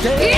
Yeah.